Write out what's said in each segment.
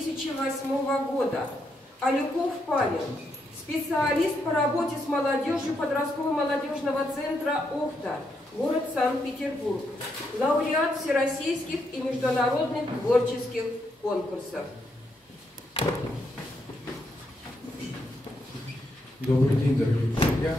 2008 года. Алюков Павел, специалист по работе с молодежью подросткового молодежного центра «Охта», город Санкт-Петербург, лауреат всероссийских и международных творческих конкурсов. Добрый день, дорогие друзья.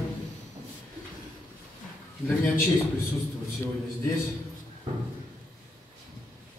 Для меня честь присутствовать сегодня здесь,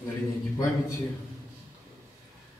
на линейке памяти.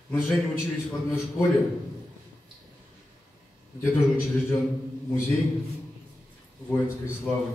Мы с Женей учились в одной школе, где тоже учрежден музей воинской славы.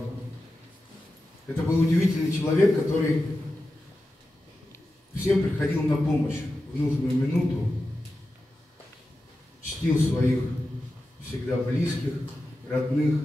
Это был удивительный человек, который всем приходил на помощь в нужную минуту, чтил своих всегда близких, родных,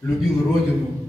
любил Родину,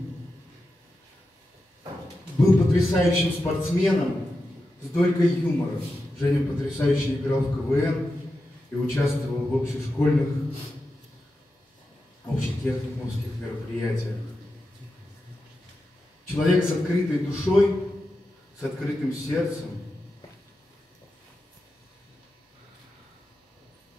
был потрясающим спортсменом с долькой юмора. Женя потрясающе играл в КВН и участвовал в общешкольных, общетехниковских мероприятиях. Человек с открытой душой, с открытым сердцем.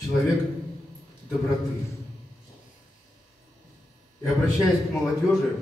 Человек доброты. И обращаясь к молодежи,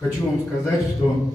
хочу вам сказать, что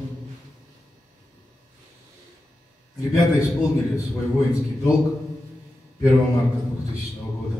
ребята исполнили свой воинский долг 1 марта 2000 года.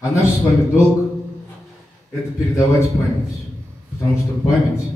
А наш с вами долг – это передавать память, потому что память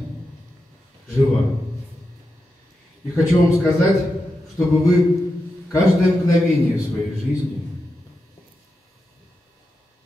жива. И хочу вам сказать, чтобы вы каждое мгновение своей жизни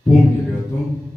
помнили о том,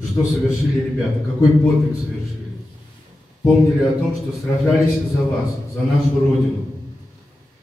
что совершили ребята, какой подвиг совершили. Помнили о том, что сражались за вас, за нашу Родину.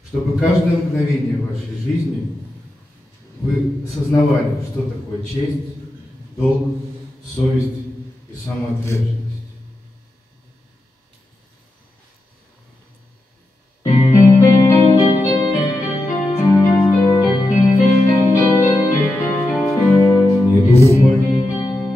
Чтобы каждое мгновение вашей жизни вы сознавали, что такое честь, долг, совесть и самоотверженность. Не думай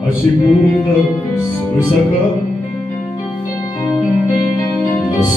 о секундах свысока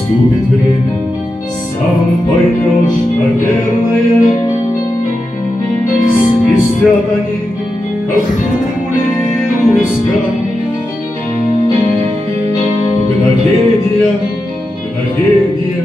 Наступит время, сам поймешь, наверное. Свистят они, как пули у виска. Мгновения, мгновения,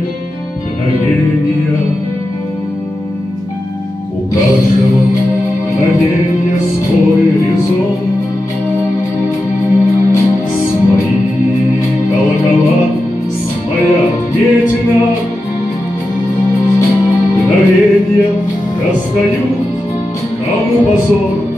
мгновения у каждого мгновения свой резон. Свои колокола, Расстают, кому позор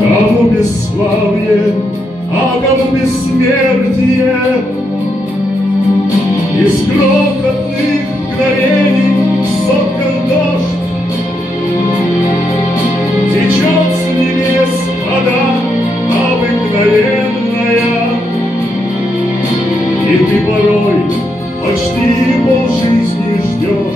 Кому бесславие, а кому бессмертие. Из крохотных мгновений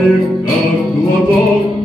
большое, как глоток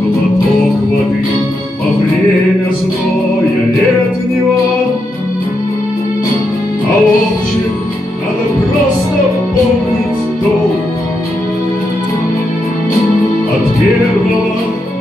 глоток воды во время зноя летнего. А в общем, надо просто помнить долг. От первого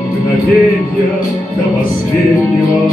мгновения до последнего.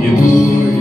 Не думай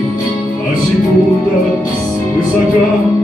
о секундах свысока,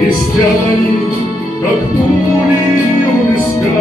Свистят они, как пули у виска.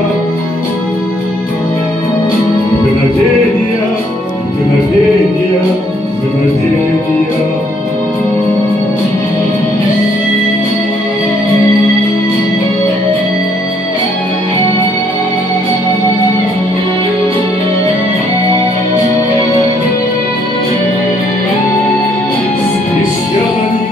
Мгновения, мгновения,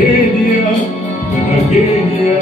мгновения, мгновения,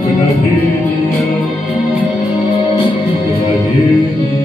мгновения, мгновения.